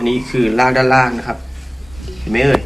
อันนี้คือรากด้านล่างนะครับ เห็นไหมเอ่ย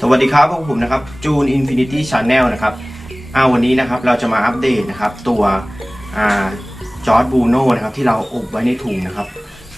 สวัสดีครับพวกผมนะครับจูนอินฟินิตี้ชาแนลนะครับเอาวันนี้นะครับเราจะมาอัปเดตนะครับตัวจอร์ดบูโน่นะครับที่เราอบไว้ในถุงนะครับ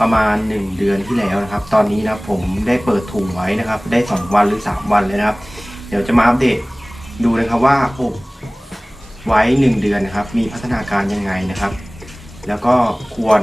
ประมาณ 1 เดือนที่แล้วนะครับ ตอนนี้นะผมได้เปิดถุงไว้นะครับ ได้ 2 วันหรือ 3 วันเลยนะครับ เดี๋ยวจะมาอัปเดตดูนะครับว่าอบ ไว้ 1 เดือนนะครับ มีพัฒนาการยังไงนะครับ แล้วก็ควร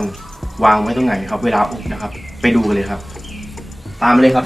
วางไว้ตรงไหนครับ เวลาอบนะครับ ไปดูกันเลยครับ ตามมาเลยครับ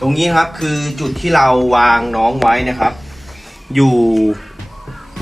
ตรงนี้นะครับคือจุดที่เราวางน้องไว้นะครับ อยู่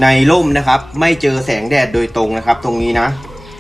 ในร่มนะครับ ไม่เจอแสงแดดโดยตรงนะครับ ตรงนี้นะ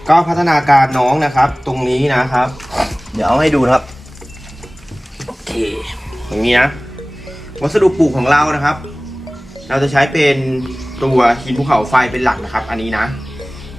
ก็พัฒนาการน้องนะครับ ตรงนี้นะครับ เดี๋ยวเอาให้ดูนะครับ โอเค ตรงนี้นะ วัสดุปลูกของเรานะครับ เราจะใช้เป็นตัวหินภูเขาไฟเป็นหลักนะครับ อันนี้นะ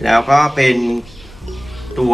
แล้วก็เป็นตัว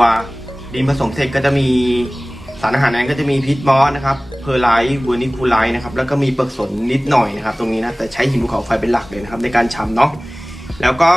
ดินผสมเสร็จก็จะมีสารอาหารนั้นก็จะมีพิษมอสนะครับเพอร์ไลท์เวอร์นิคูไลท์นะครับแล้วก็มีเปลือกสนนิดหน่อยนะครับ ตรงนี้นะแต่ใช้หินภูเขาไฟเป็นหลักเลยนะครับ ในการชำเนาะแล้วก็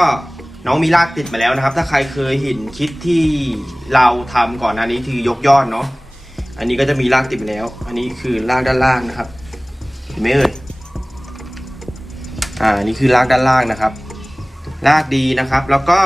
น้องมีรากติดมาแล้วนะครับ ถ้าใครเคยเห็นคลิปที่เราทำก่อนหน้านี้คือยกยอดเนาะอันนี้ก็จะมีรากติดมาแล้ว อันนี้คือรากด้านล่างนะครับ ห็นไหมเอ่ยอ่านี่คือรากด้านล่างนะครับ รากดีนะครับ แล้วก็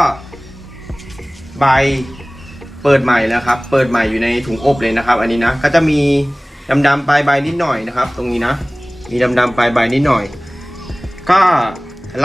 ใบเปิดใหม่แล้วครับ เปิดใหม่อยู่ในถุงอบเลยนะครับ อันนี้นะ ก็จะมีดำๆปลายใบนิดหน่อยนะครับ ตรงนี้นะ มีดำๆปลายใบนิดหน่อย ก็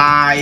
ลาย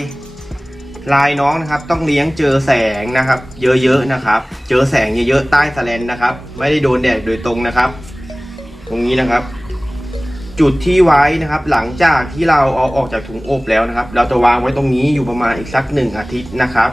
ลายน้องนะครับ ต้องเลี้ยงเจอแสงนะครับ เยอะๆนะครับ เจอแสงเยอะๆใต้สแลนนะครับ ไม่ได้โดนแดดโดยตรงนะครับ ตรงนี้นะครับ จุดที่ไว้นะครับ หลังจากที่เราเอาออกจากถุงอบแล้วนะครับ เราจะวางไว้ตรงนี้อยู่ประมาณอีกสักหนึ่งอาทิตย์นะครับ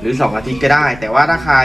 หรือ 2 อาทิตย์ก็ได้ แต่ว่าถ้าใคร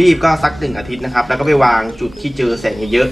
รีบก็สักหนึ่งอาทิตย์นะครับ แล้วก็ไปวางจุดที่เจอแสงเยอะ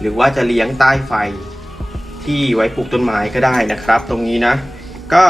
หรือว่าจะเลี้ยงใต้ไฟที่ไว้ปลูกต้นไม้ก็ได้นะครับ ตรงนี้นะ ก็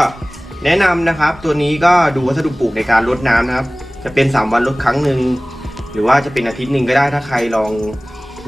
แนะนำนะครับ ตัวนี้ก็ดูวัสดุปลูกในการรดน้ำนะครับ จะเป็น 3 วันรดครั้งหนึ่งหรือว่าจะเป็นอาทิตย์หนึ่งก็ได้ถ้าใครลอง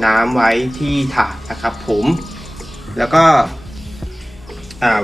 น้ำไว้ที่ถาดนะครับ ผม แล้วก็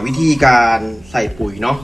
วิธีการใส่ปุ๋ยเนาะ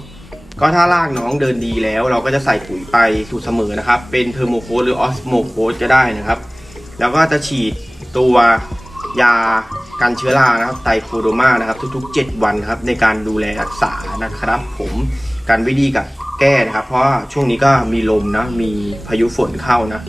ก็ถ้ารากน้องเดินดีแล้ว เราก็จะใส่ปุ๋ยไปสูตรเสมอนะครับ เป็นเทอร์โมโคสหรือออสโมโคสก็ได้นะครับ แล้วก็จะฉีดตัวยากันเชื้อรานะครับไตโคโดมานะครับ ทุก ๆ 7 วันครับ ในการดูแลรักษานะครับ ผมการวิธีกับแก้นะครับ เพราะว่าช่วงนี้ก็มีลมนะมีพายุฝนเข้านะ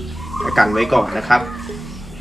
กันไว้ก่อนนะครับ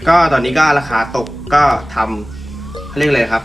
ก็ตอนนี้ก็ราคาตกก็ทำเขาเรียกอะไรครับ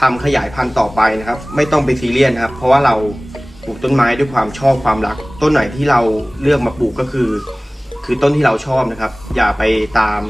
ทำขยายพันธุ์ต่อไปนะครับ ไม่ต้องไปซีเรียสนะครับ เพราะว่าเราปลูกต้นไม้ด้วยความชอบความรัก ต้นไหนที่เราเลือกมาปลูกก็คือ คือต้นที่เราชอบนะครับ อย่าไปตาม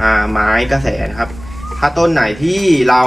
อ่าไม้กระแสนะครับ ถ้าต้นไหนที่เรา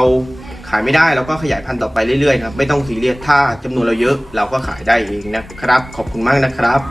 ขายไม่ได้เราก็ขยายพันธุ์ต่อไปเรื่อยๆครับไม่ต้องซีเรียสถ้าจำนวนเราเยอะเราก็ขายได้เองนะครับ ขอบคุณมากนะครับ